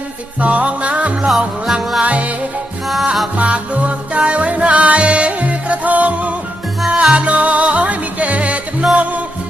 อนสิบสองน้ำล่องลังไหลข้าฝากดวงใจไว้ในกระทงข้าน้อยมีเจจำนง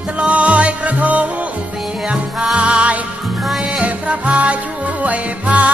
จะลอยกระทงเสียงทาย ให้พระพายช่วยพา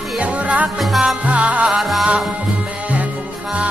เสียงรักไปตามทาเราแม่คงคา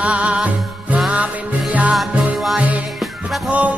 มาเป็นพยานโดยไวยกระทง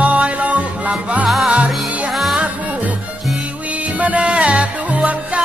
ลอยลองลำวารีหาคู่ชีวีมาแนบดวงใจ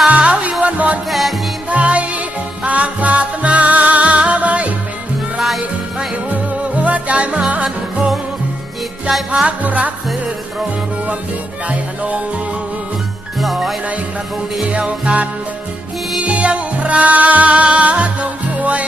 สาวยวนมอนแขกจีนไทย ต่างศาสนาไม่เป็นไรให้หัวใจมันคง จิตใจพักรักซื่อตรงรวมจิตใจอนงลอยในกระทงเดียวกัน เพียงพระจงช่วย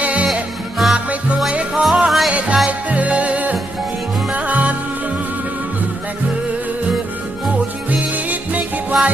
หากไม่สวยขอให้ใจตื้อหญิงนั้นและคือคู่ชีวิตไม่คิดไว้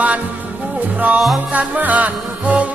วัน คู่ครองกันมั่นคง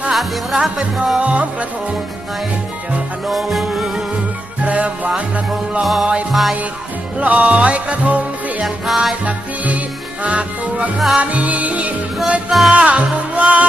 ข้าเสียงรักไปพร้อมกระทงให้เจออนง เริ่มวางกระทงลอยไป ลอยกระทงเสียงทายสักทีหากตัวข้านี้เคยสร้างบุญไว้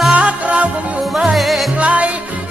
รักเราคงอยู่ไม่ไกล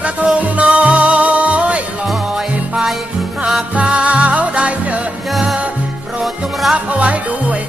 กระทงน้อยลอยไป หากสาวได้เจอเจอ โปรดจงรับเอาไว้ด้วย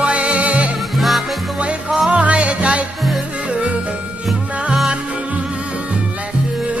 วยหากไม่สวยขอให้ใจซื่อหญิงนั้นแหละคือ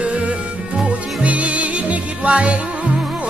คู่ชีวิตไม่คิดไว้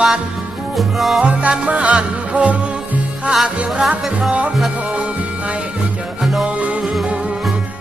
วันคู่ครองกันมั่นคงข้าเสียวรักไปพร้อมกระทงให้เจออนง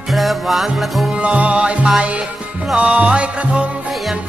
เริ่มวางกระทงลอยไปลอยกระทง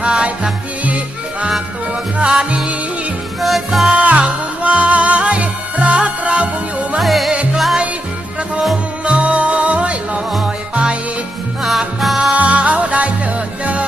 ชายสักทีหากตัวข้านี้เคยสร้างบุญไว้รักเราคงอยู่ไม่ไกล กระทงน้อยลอยไป หากดาวได้เจอเจอ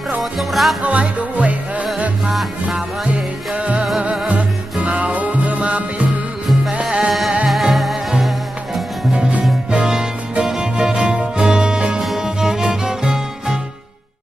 โปรดจงรับเอาไว้ด้วยเออข้าจะไม่เจอ